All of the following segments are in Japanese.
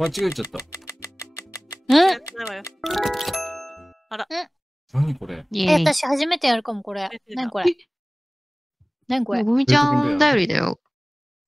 間違えちゃった。うんやってないわよ。何これ？え。私初めてやるかも、これ。なにこれ？なにこれ？ゴミちゃん頼りだよ。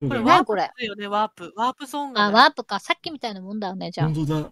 これわなにこれあるよね、ワープ。ワープソングだあ、よ。ワープか。さっきみたいなもんだよね、じゃあ。本当だ。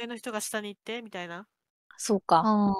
上の人が下に行って、みたいな。そうか。あ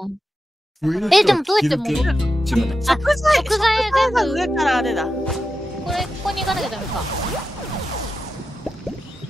えでもどうやって戻る？食材食材全部、上からあれだ。これ、ここに行かなきゃダメか。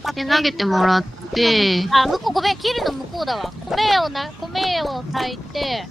あ。で、投げてもらって、あ、向こう、ごめん、切るの向こうだわ。米をな、米を炊いて、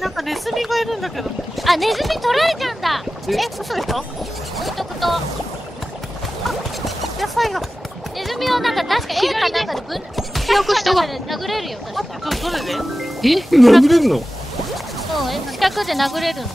なんかネズミがいるんだけど。あ、ネズミ取られちゃうんだえ、嘘でしょ置いとくと。野菜が。ネズミをなんか確か A かなんかで分、記憶人が。で殴れるよ、確か。ど、どれで？え？殴れんの？うん、近くで殴れるの。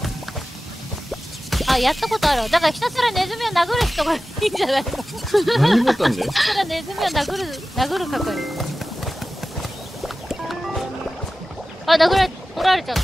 あ、やったことある。だからひたすらネズミを殴る人がいいんじゃないの？ひた何ボタンで？すらネズミを殴る、殴る係。あ、殴られ、取られちゃった。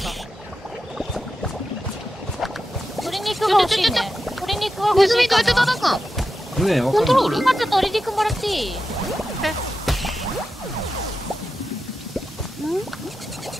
鶏肉が欲しいね。鶏肉が欲しいネズミどうやって。叩くんねえ。コントロールまず鶏肉もらっていい？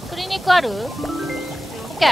鶏肉ある？オッケー。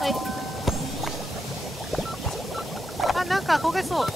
はい。あ、なんか焦げそう。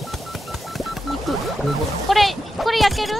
これ、これ焼ける？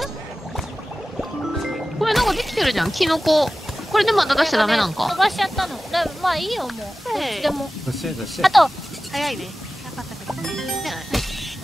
これなんかできてるじゃん、キノコ。これでまだ出しちゃダメなんか。飛ばしちゃったの。だまあいいよ、もう。どっちでも。あ。と、早いね。なかったけど。いいんじゃない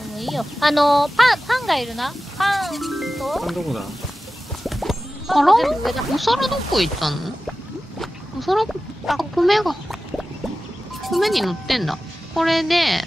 もういいよ。あのー、パン、パンがいるな。パンと、あどこだ？パンが全部上だ。お皿どこ行ったの？お皿、あ、米が。米に乗ってんだ。これで、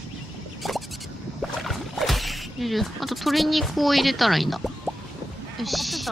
よいしょあと鶏肉を入れたらいいんだ。よし。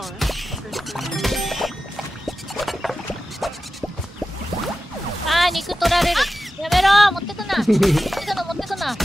あー、肉取られる。やめろー持ってくな。持ってくな、持ってくな。あ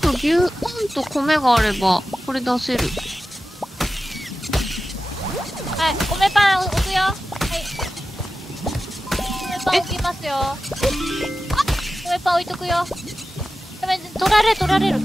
と牛パンと米があれば、これ出せる。はい、米パン置くよ。はい。米パン置きますよ。米パン置いとくよ。取られる、取られる。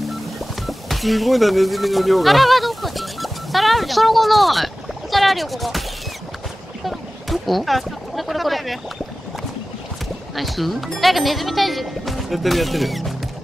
すごいな、ネズミの量皿が。はどこに？皿あるじゃん。皿がない。お皿あるよ、ここ。どこ？あ、これこれ。ナイスなんかネズミ退治。やってるやってる。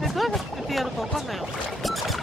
え、どうやってやるかわかんないよ。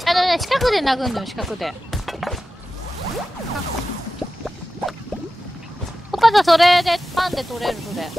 あのね、近くで殴んのよ、近くで。パパとそれでパンで取れる、それ。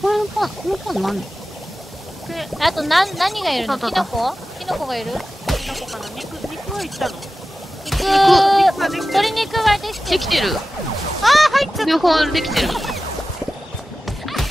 これのパン、このパン何？あと、な、何がいるの？キノコ？キノコがいる？どこかな？肉、肉はいったの？肉、肉。鶏肉ができてる。できてる。あー、入っちゃった。両方できてる。取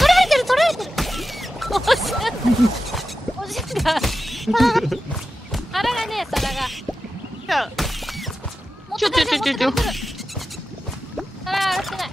られてる、取られてる惜しい。惜しい。腹がねえ、皿が。じゃあ、ちょちょちょちょ持ってくる皿洗ってない。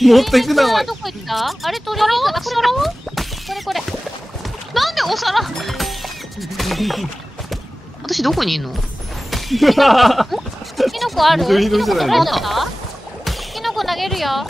持ってくな、おい。どこ行った？あれ、鶏肉。あ、これか。これこれ。なんでお皿？私どこにいん の？キノコある？キノコ取られちゃったキノコ投げるよ。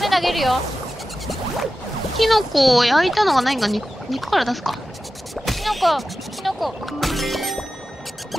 米投げるよ。キノコを焼いたのがないんか？肉肉から出すか？キノコ、キノコ、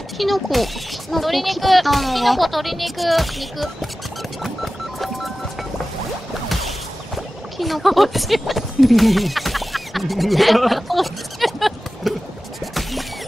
キノコキノコ鶏肉、キノコ、は鶏肉、肉。キノコ落ち。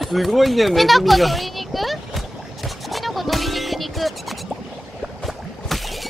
すごい。んだよ、ネ、ズミが。鶏肉キノコ、鶏肉、肉。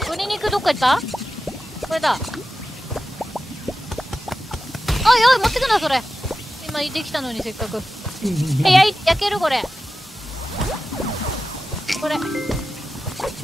鶏肉どっか行ったこれだ。おい。おい、持ってくな、それ。今できたのに、せっかく。え、や、焼けるこれ。これ。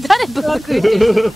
誰ブロック言ってる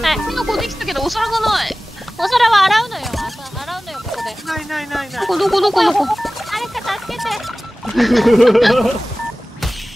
はい。キノコできたけどお皿がない。お皿は洗うのよ。あ洗うのよ、ここで。ないないないないど。こどこどこどこ？誰か助けて。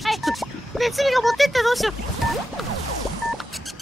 はい。ネズミが持ってってどうしよ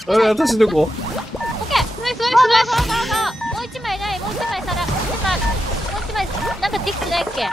う。あれ、私どこ？オッケー。ナイスナイスもうナイスもう一枚ない。もう一枚皿。もう一枚。もう一枚。なんかできてないっけ？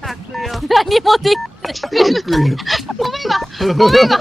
たくよ。何もできてない。米が米が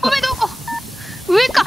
米どこ？上か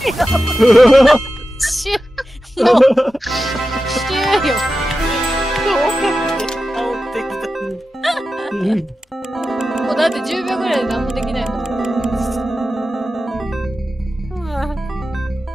シ ュの。シュよ。もうだって10秒ぐらいで何もできないの。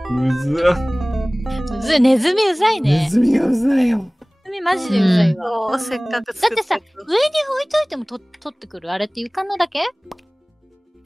うずうずい、ネズミうざいねネ。ズミがうざいよ。ネズミマジでうざいわ。そうせっかくだってさ、上に置いといてもと取ってくるあれって床のだけい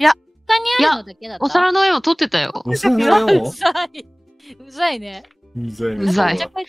や。床にあるのだけだった。お皿の上も取ってたよ。お皿うよ。ざい。うざい。うざいね。Zé. Zé. Depois,